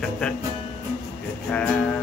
Shut that good cat.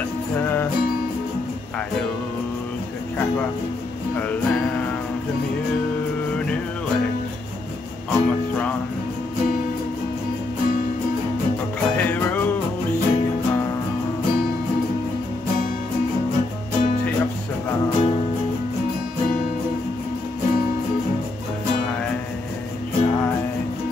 Uh, I use a kappa, a lamb to mu nu eggs on my throne. A pyro singing on the tea of Savannah.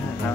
Tentate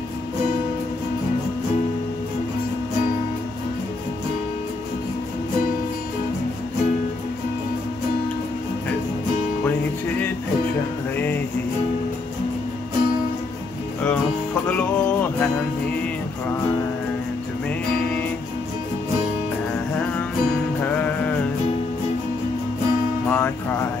my cry.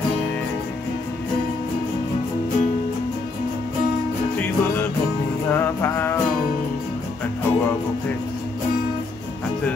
That He would put me up out and horrible pits after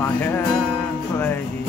my hand played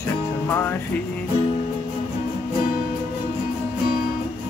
set to my feet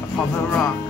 upon the rock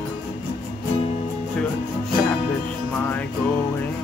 to establish my going.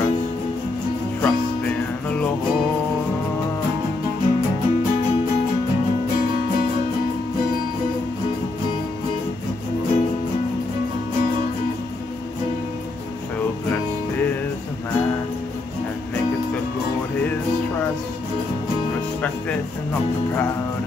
Trust, trust in the Lord. So blessed is the man and maketh the Lord his trust. Respecteth not the proud,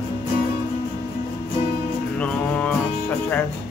nor such as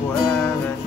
where it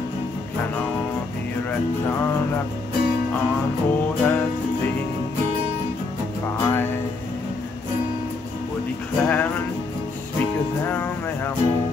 cannot be reckoned up on all thee. I would declare and speak of them, they are more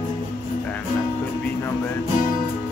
than that could be numbered.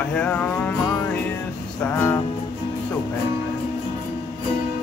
I have my style. So bad, man.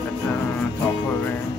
But then it's all for real.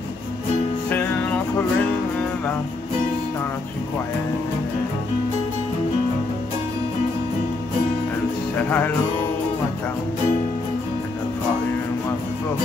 Sitting on for real, I'm not too quiet. And said hello, I down. And the volume of the book.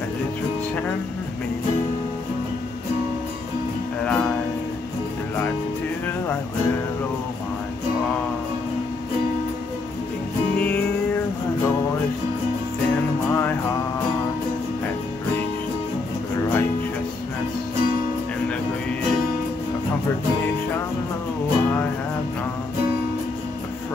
And it returned me. that I delighted to, I will.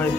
Knowest.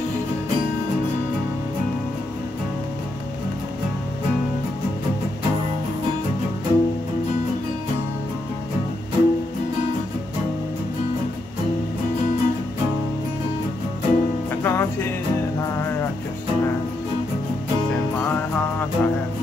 Anointed thy righteousness in my heart I have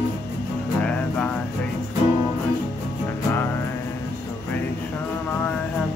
declared thy faithfulness. And thy salvation I have.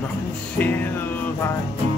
Not concealed thy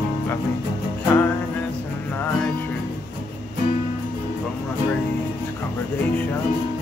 great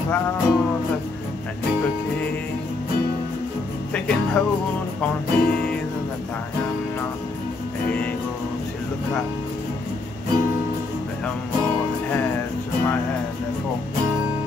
about us iniquity, taking hold upon me that I am not able to look up. They have more than heads in my head, therefore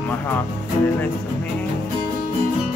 my heart feeleth to me.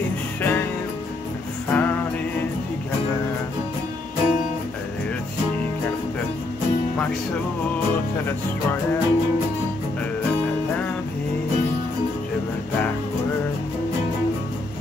Be ashamed and found it together. They would seek after my soul to destroy it. Let be driven backward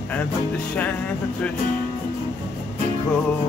and put the shame to equal